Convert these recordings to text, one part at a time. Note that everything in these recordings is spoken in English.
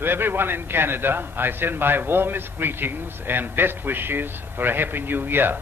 To everyone in Canada, I send my warmest greetings and best wishes for a happy new year.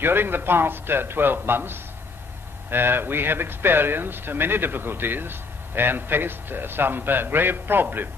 During the past uh, 12 months, uh, we have experienced many difficulties and faced uh, some uh, grave problems.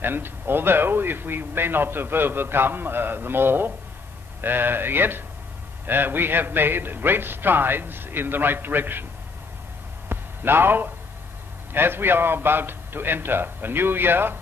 And although if we may not have overcome uh, them all, uh, yet we have made great strides in the right direction. Now, as we are about to enter a new year,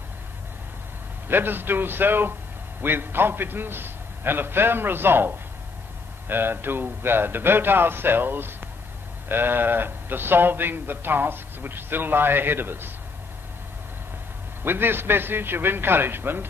let us do so with confidence and a firm resolve uh, to uh, devote ourselves uh, to solving the tasks which still lie ahead of us. With this message of encouragement,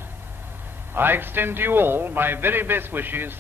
I extend to you all my very best wishes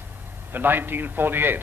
for 1948.